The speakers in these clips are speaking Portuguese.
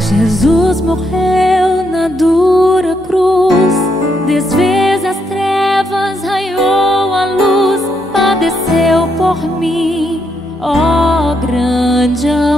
Jesus morreu na dura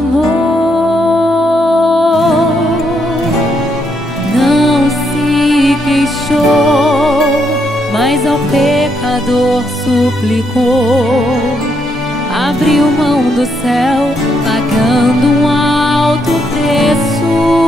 amor. Não se queixou, mas ao pecador suplicou, abriu mão do céu, pagando um alto preço.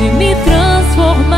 Pôde me transformar.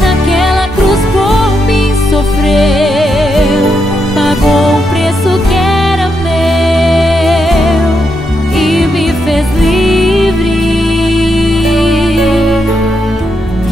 Naquela cruz por mim sofreu, pagou o preço que era meu e me fez livre.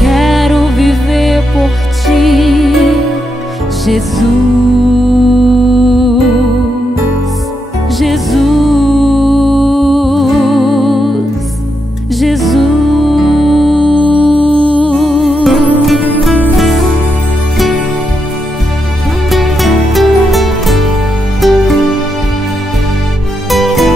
Quero viver por ti, Jesus. Jesus.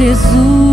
Jesus.